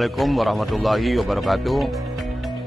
Assalamualaikum warahmatullahi wabarakatuh.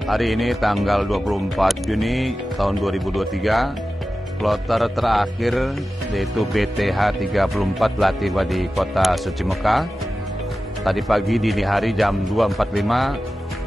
Hari ini tanggal 24 Juni tahun 2023. Kloter terakhir yaitu BTH 34 telah tiba di kota Suci Mekah. Tadi pagi dini hari jam 2.45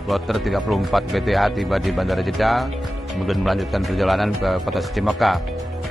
kloter 34 BTH tiba di Bandara Jeddah kemudian melanjutkan perjalanan ke kota Suci Mekah.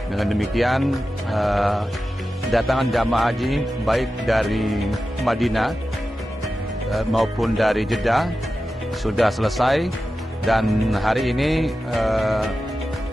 Dengan demikian uh, kedatangan jamaah haji baik dari Madinah Eh, maupun dari Jeddah sudah selesai. Dan hari ini uh,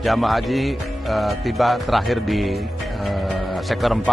jamaah haji uh, tiba terakhir di uh, sektor 4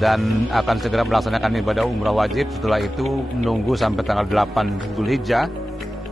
dan akan segera melaksanakan ibadah umrah wajib. Setelah itu menunggu sampai tanggal 8 Zulhijjah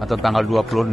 atau tanggal 26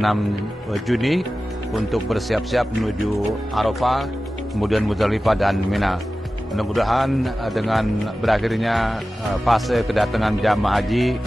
Juni untuk bersiap-siap menuju Arafah, kemudian Muzdalifah dan Mina. Mudah-mudahan dengan berakhirnya fase kedatangan jamaah haji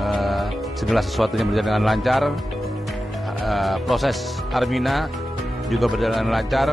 uh, segala sesuatunya berjalan dengan lancar. Uh, proses Armina juga berjalan dengan lancar.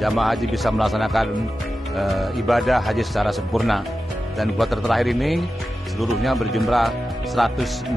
Jamaah haji bisa melaksanakan uh, ibadah haji secara sempurna. Dan kuarter terakhir ini seluruhnya berjumlah 165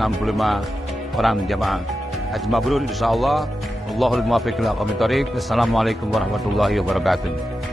orang jamaah. Haji mabrur insyaallah. Allahul muwaffiq ila Assalamualaikum warahmatullahi wabarakatuh.